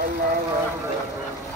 Allah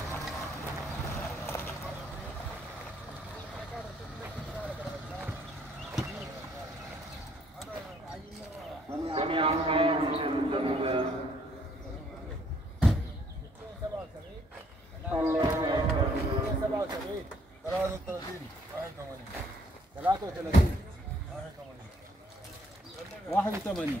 واحد وثمانين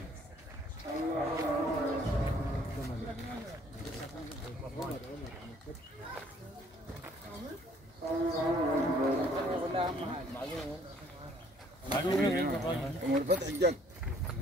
عمر فتحي الجك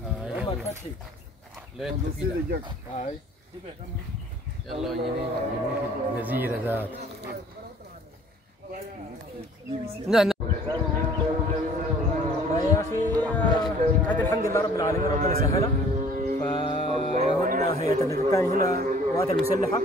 عمر فتحي نصير الجك هاي يلا. يجيني جزيرة ذات نعم يا أخي قاعد الحمد لله رب العالمين ربنا سهلها. فهنا هيئه الاركان هنا القوات المسلحة.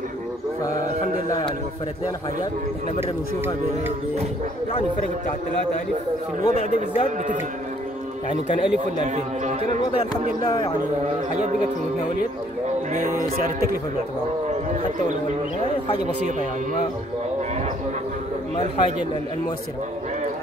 فالحمد لله يعني وفرت لنا حاجات. إحنا مرة بنشوفها. يعني فرق بتاع 3000 في الوضع ده بالذات بتفرق. يعني كان ألف ولا 2000 لكن الوضع الحمد لله يعني الحاجات بقت في متناولية بسعر التكلفة باعتبار. حتى ولو حاجة بسيطة يعني ما ما الحاجة ال- المؤثرة.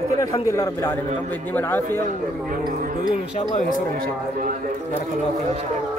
لكن الحمد لله رب العالمين. رب يديم العافية ويقويهم إن شاء الله وينصرهم إن شاء الله. بارك الله فيهم إن شاء الله.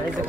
يعزك.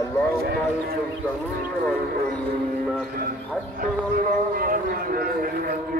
اللهم اعز ضمير الأمة حسبنا الله ونعم الوكيل.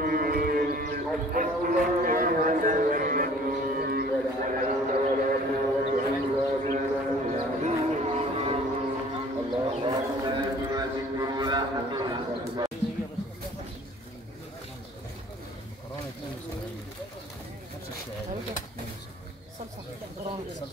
اللهم اغفر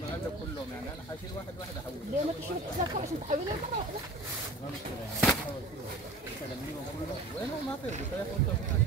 لنا ذكرنا ليه ما تشوف تذكر عشان تحولها مرة واحدة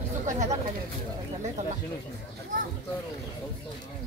السكر هذا خليه طلع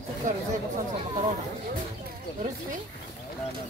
سكر ومكرونة رز فيه؟ لا لا؟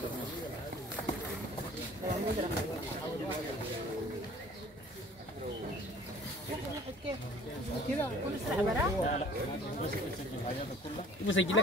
كل سنة عبارات؟ بسجل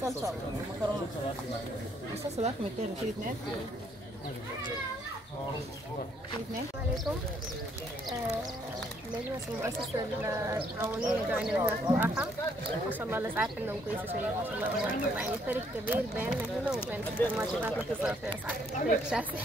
صلصة ومكرونة الصلصة ده 200 شيل اثنين شيل اثنين عليكم نجمة المؤسسة التعاونية هناك بواحة ما شاء الله ما شاء الله يعني كبير بيننا هنا وبين في شاسع.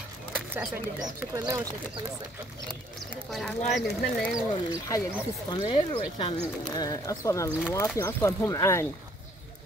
شاسع جدا. شكرا وشكرا لكم والله نتمنى انه الحاجة دي تستمر وعشان آه، أصلا المواطن أصلا هم عاني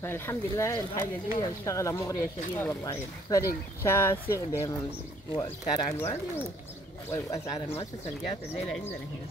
فالحمد لله الحاجة دي الشغله مغريه شديد والله. فرق شاسع بين شارع الوادي و- وأسعار المؤسسة اللي جات الليلة عندنا هنا.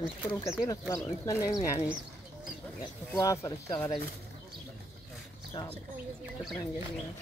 نشكرهم كثير نتمنى يعني تتواصل الشغلة دي. ان شاء الله شكرا جزيلا.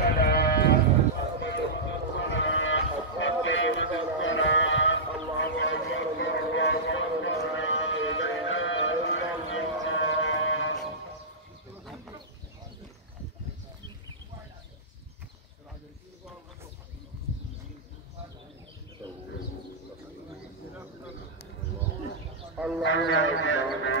الله أكبر